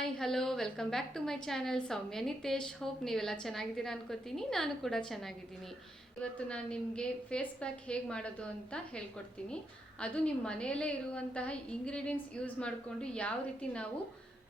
Hi hello welcome back to my channel Soumya Nitesh hope ನೀವೆಲ್ಲ ಚೆನ್ನಾಗಿದ್ದೀರಾ ಅನ್ಕೋತೀನಿ. ನಾನು ಕೂಡ ಚೆನ್ನಾಗಿದ್ದೀನಿ. ಇವತ್ತು ನಾನು ನಿಮಗೆ ಫೇಸ್ ಪ್ಯಾಕ್ ಹೇಗೆ ಮಾಡೋದು ಅಂತ ಹೇಳ್ಕೊಡ್ತೀನಿ. ಅದು ನಿಮ್ಮ ಮನೆಯಲ್ಲೇ ಇರುವಂತಹ ಇಂಗ್ರೀಡಿಯೆಂಟ್ಸ್ ಯೂಸ್ ಮಾಡಿಕೊಂಡು ಯಾವ ರೀತಿ ನಾವು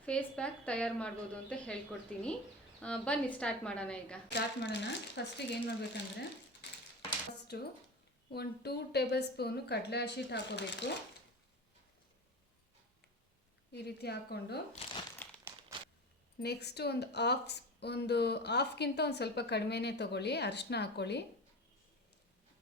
ಫೇಸ್ ಪ್ಯಾಕ್ ತಯಾರು ಮಾಡ್ಬೋದು ಅಂತ ಹೇಳ್ಕೊಡ್ತೀನಿ. ಬನ್ನಿ ಸ್ಟಾರ್ಟ್ ಮಾಡೋಣ ಈಗ. ಸ್ಟಾರ್ಟ್ ಮಾಡೋಣ. ಫಸ್ಟಿಗೆ ಏನು ಮಾಡಬೇಕಂದ್ರೆ ಫಸ್ಟು ಒಂದು ಟೂ ಟೇಬಲ್ ಸ್ಪೂನು ಕಡಲೆ ಹಸಿಟ್ಟು ಹಾಕೋಬೇಕು ಈ ರೀತಿ ಹಾಕ್ಕೊಂಡು ನೆಕ್ಸ್ಟ್ ಒಂದು ಆಫ್ ಒಂದು ಹಾಫ್ಗಿಂತ ಒಂದು ಸ್ವಲ್ಪ ಕಡಿಮೆನೇ ತಗೊಳ್ಳಿ, ಅರಿಶಿನ ಹಾಕ್ಕೊಳ್ಳಿ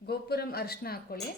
ಗೋಪುರಂ ಅರಿಶಿನ ಹಾಕ್ಕೊಳ್ಳಿ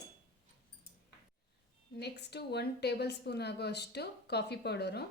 ನೆಕ್ಸ್ಟು ಒನ್ ಟೇಬಲ್ ಸ್ಪೂನ್ ಆಗೋಷ್ಟು ಕಾಫಿ ಪೌಡರು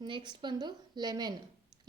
ನೆಕ್ಸ್ಟ್ ಬಂದು ಲೆಮೆನ್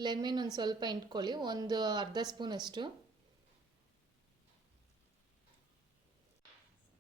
ಲೆಮೆನ್ ಒಂದು ಸ್ವಲ್ಪ ಇಟ್ಕೊಳ್ಳಿ, ಒಂದು ಅರ್ಧ ಸ್ಪೂನಷ್ಟು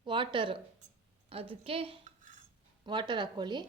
ವಾಟರ್ ಅದಕ್ಕೆ ವಾಟರ್ ಹಾಕ್ಕೊಳ್ಳಿ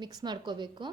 ಮಿಕ್ಸ್ ಮಾಡ್ಕೋಬೇಕು.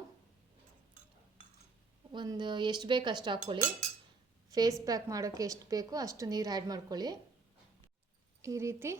ಒಂದು ಎಷ್ಟು ಬೇಕು ಅಷ್ಟು ಹಾಕ್ಕೊಳ್ಳಿ. ಫೇಸ್ ಪ್ಯಾಕ್ ಮಾಡೋಕ್ಕೆ ಎಷ್ಟು ಬೇಕೋ ಅಷ್ಟು ನೀರು ಆ್ಯಡ್ ಮಾಡ್ಕೊಳ್ಳಿ. ಈ ರೀತಿ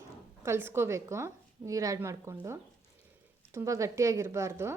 ಕಲಿಸ್ಕೋಬೇಕು. ನೀರು ಆ್ಯಡ್ ಮಾಡಿಕೊಂಡು. ತುಂಬ ಗಟ್ಟಿಯಾಗಿರಬಾರ್ದು.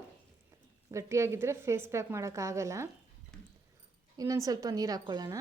ಗಟ್ಟಿಯಾಗಿದ್ದರೆ ಫೇಸ್ ಪ್ಯಾಕ್ ಮಾಡೋಕ್ಕಾಗಲ್ಲ ಇನ್ನೊಂದು ಸ್ವಲ್ಪ ನೀರು ಹಾಕ್ಕೊಳ್ಳೋಣ.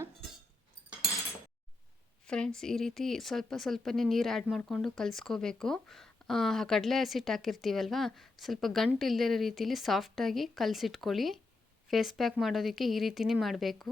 ಫ್ರೆಂಡ್ಸ್ ಈ ರೀತಿ ಸ್ವಲ್ಪ ಸ್ವಲ್ಪನೇ ನೀರು ಆ್ಯಡ್ ಮಾಡಿಕೊಂಡು ಕಲಿಸ್ಕೋಬೇಕು. ಆ ಕಡಲೆ ಹಸಿಟ್ಟು ಹಾಕಿರ್ತೀವಲ್ವ? ಸ್ವಲ್ಪ ಗಂಟು ಇಲ್ಲದಿರೋ ರೀತಿಯಲ್ಲಿ ಸಾಫ್ಟಾಗಿ ಕಲಸಿಟ್ಕೊಳ್ಳಿ. ಫೇಸ್ ಪ್ಯಾಕ್ ಮಾಡೋದಕ್ಕೆ ಈ ರೀತಿನೇ ಮಾಡಬೇಕು.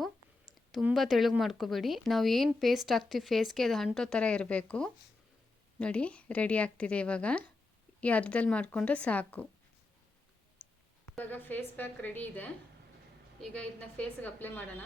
ತುಂಬ ತೆಳುಗೆ ಮಾಡ್ಕೋಬೇಡಿ. ನಾವು ಏನು ಪೇಸ್ಟ್ ಹಾಕ್ತೀವಿ ಫೇಸ್ಗೆ ಅದು ಅಂಟೋ ಥರ ಇರಬೇಕು. ನೋಡಿ ರೆಡಿ ಆಗ್ತಿದೆ ಇವಾಗ. ಈ ಅರ್ಧದಲ್ಲಿ ಮಾಡಿಕೊಂಡ್ರೆ ಸಾಕು. ಇವಾಗ ಫೇಸ್ ಪ್ಯಾಕ್ ರೆಡಿ ಇದೆ. ಈಗ ಇದನ್ನ ಫೇಸ್ಗೆ ಅಪ್ಲೈ ಮಾಡೋಣ.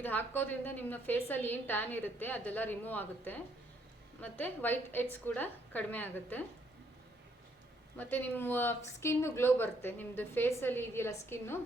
ಇದು ಹಾಕೋದ್ರಿಂದ ನಿಮ್ಮ ಫೇಸಲ್ಲಿ ಏನು ಟ್ಯಾನ್ ಇರುತ್ತೆ ಅದೆಲ್ಲ ರಿಮೂವ್ ಆಗುತ್ತೆ. ಮತ್ತು ವೈಟ್ ಹೆಡ್ಸ್ ಕೂಡ ಕಡಿಮೆ ಆಗುತ್ತೆ. ಮತ್ತು ನಿಮ್ಮ ಸ್ಕಿನ್ನು ಗ್ಲೋ ಬರುತ್ತೆ. ನಿಮ್ಮದು ಫೇಸಲ್ಲಿ ಇದೆಯಲ್ಲ ಸ್ಕಿನ್ನು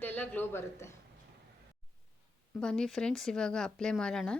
ಇದೆಲ್ಲ ಗ್ಲೋ ಬರುತ್ತೆ. ಬನ್ನಿ ಫ್ರೆಂಡ್ಸ್ ಇವಾಗ ಅಪ್ಲೈ ಮಾಡೋಣ.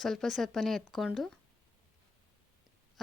ಸ್ವಲ್ಪ ಸ್ವಲ್ಪನೇ ಎತ್ಕೊಂಡು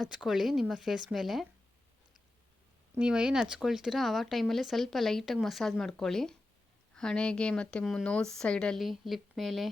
ಹಚ್ಕೊಳ್ಳಿ ನಿಮ್ಮ ಫೇಸ್ ಮೇಲೆ. ನೀವು ಏನು ಹಚ್ಕೊಳ್ತೀರೋ ಆವಾಗ ಟೈಮಲ್ಲೇ ಸ್ವಲ್ಪ ಲೈಟಾಗಿ ಮಸಾಜ್ ಮಾಡ್ಕೊಳ್ಳಿ. ಹಣೆಗೆ ಮತ್ತು ನೋಸ್ ಸೈಡಲ್ಲಿ ಲಿಪ್ ಮೇಲೆ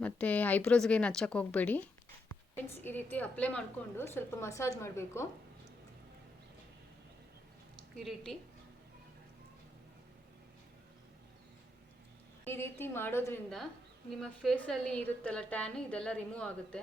ಮತ್ತು ಐಬ್ರೋಸ್ಗೆ ಏನು ಹಚ್ಚಕ್ಕೆ ಹೋಗಬೇಡಿ. ಫ್ರೆಂಡ್ಸ್ ಈ ರೀತಿ ಅಪ್ಲೈ ಮಾಡಿಕೊಂಡು ಸ್ವಲ್ಪ ಮಸಾಜ್ ಮಾಡಬೇಕು. ಈ ರೀತಿ. ಈ ರೀತಿ ಮಾಡೋದ್ರಿಂದ ನಿಮ್ಮ ಫೇಸಲ್ಲಿ ಇರುತ್ತಲ್ಲ ಟ್ಯಾನ್ ಇದೆಲ್ಲ ರಿಮೂವ್ ಆಗುತ್ತೆ.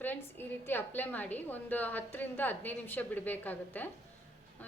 ಫ್ರೆಂಡ್ಸ್ ಈ ರೀತಿ ಅಪ್ಲೈ ಮಾಡಿ ಒಂದು ಹತ್ತರಿಂದ ಹದಿನೈದು ನಿಮಿಷ ಬಿಡಬೇಕಾಗುತ್ತೆ.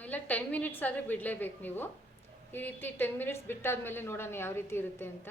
ಇಲ್ಲ ಟೆನ್ ಮಿನಿಟ್ಸ್ ಆದರೆ ಬಿಡಲೇಬೇಕು ನೀವು. ಈ ರೀತಿ ಟೆನ್ ಮಿನಿಟ್ಸ್ ಬಿಟ್ಟಾದ್ಮೇಲೆ ನೋಡೋಣ ಯಾವ ರೀತಿ ಇರುತ್ತೆ ಅಂತ.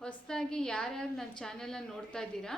ಹೊಸದಾಗಿ ಯಾರ್ಯಾರು ನನ್ನ ಚಾನೆಲ್ನ ನೋಡ್ತಾ ಇದ್ದೀರಾ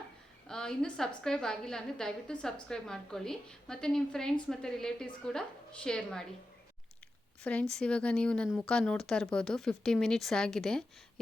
ಇನ್ನೂ ಸಬ್ಸ್ಕ್ರೈಬ್ ಆಗಿಲ್ಲ ಅಂದರೆ ದಯವಿಟ್ಟು ಸಬ್ಸ್ಕ್ರೈಬ್ ಮಾಡ್ಕೊಳ್ಳಿ. ಮತ್ತು ನಿಮ್ಮ ಫ್ರೆಂಡ್ಸ್ ಮತ್ತು ರಿಲೇಟಿವ್ಸ್ ಕೂಡ ಶೇರ್ ಮಾಡಿ. ಫ್ರೆಂಡ್ಸ್ ಇವಾಗ ನೀವು ನನ್ನ ಮುಖ ನೋಡ್ತಾ ಇರ್ಬೋದು. ಫಿಫ್ಟಿ ಮಿನಿಟ್ಸ್ ಆಗಿದೆ.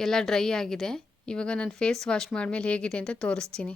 ಎಲ್ಲ ಡ್ರೈ ಆಗಿದೆ. ಇವಾಗ ನಾನು ಫೇಸ್ ವಾಶ್ ಮಾಡಿದ್ಮೇಲೆ ಹೇಗಿದೆ ಅಂತ ತೋರಿಸ್ತೀನಿ.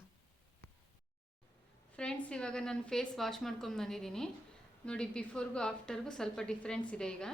ಫ್ರೆಂಡ್ಸ್ ಇವಾಗ ನಾನು ಫೇಸ್ ವಾಶ್ ಮಾಡ್ಕೊಂಡು ಬಂದಿದ್ದೀನಿ. ನೋಡಿ ಬಿಫೋರ್ಗೂ ಆಫ್ಟರ್ಗೂ ಸ್ವಲ್ಪ ಡಿಫ್ರೆನ್ಸ್ ಇದೆ ಈಗ.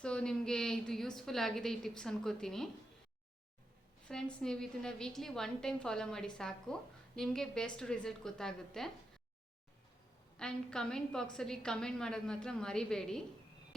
ಸೊ ನಿಮಗೆ ಇದು ಯೂಸ್ಫುಲ್ ಆಗಿದೆ ಈ ಟಿಪ್ಸ್ ಅನ್ಕೋತೀನಿ. ಫ್ರೆಂಡ್ಸ್ ನೀವು ಇದನ್ನು ವೀಕ್ಲಿ ಒನ್ ಟೈಮ್ ಫಾಲೋ ಮಾಡಿ ಸಾಕು. ನಿಮಗೆ ಬೆಸ್ಟ್ ರಿಸಲ್ಟ್ ಗೊತ್ತಾಗುತ್ತೆ. ಆ್ಯಂಡ್ ಕಮೆಂಟ್ ಬಾಕ್ಸಲ್ಲಿ ಕಮೆಂಟ್ ಮಾಡೋದು ಮಾತ್ರ ಮರಿಬೇಡಿ.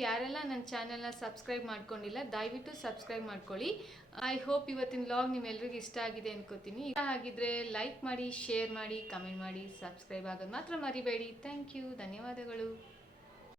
ಯಾರೆಲ್ಲ ನನ್ನ ಚಾನೆಲ್ನ ಸಬ್ಸ್ಕ್ರೈಬ್ ಮಾಡ್ಕೊಂಡಿಲ್ಲ, ದಯವಿಟ್ಟು ಸಬ್ಸ್ಕ್ರೈಬ್ ಮಾಡ್ಕೊಳ್ಳಿ. ಐ ಹೋಪ್ ಇವತ್ತಿನ ಲಾಗ್ ನಿಮ್ಮೆಲ್ರಿಗೂ ಇಷ್ಟ ಆಗಿದೆ ಅನ್ಕೋತೀನಿ. ಇಷ್ಟ ಆಗಿದ್ರೆ ಲೈಕ್ ಮಾಡಿ ಶೇರ್ ಮಾಡಿ ಕಮೆಂಟ್ ಮಾಡಿ ಸಬ್ಸ್ಕ್ರೈಬ್ ಆಗೋದು ಮಾತ್ರ ಮರಿಬೇಡಿ. ಥ್ಯಾಂಕ್ ಯು ಧನ್ಯವಾದಗಳು.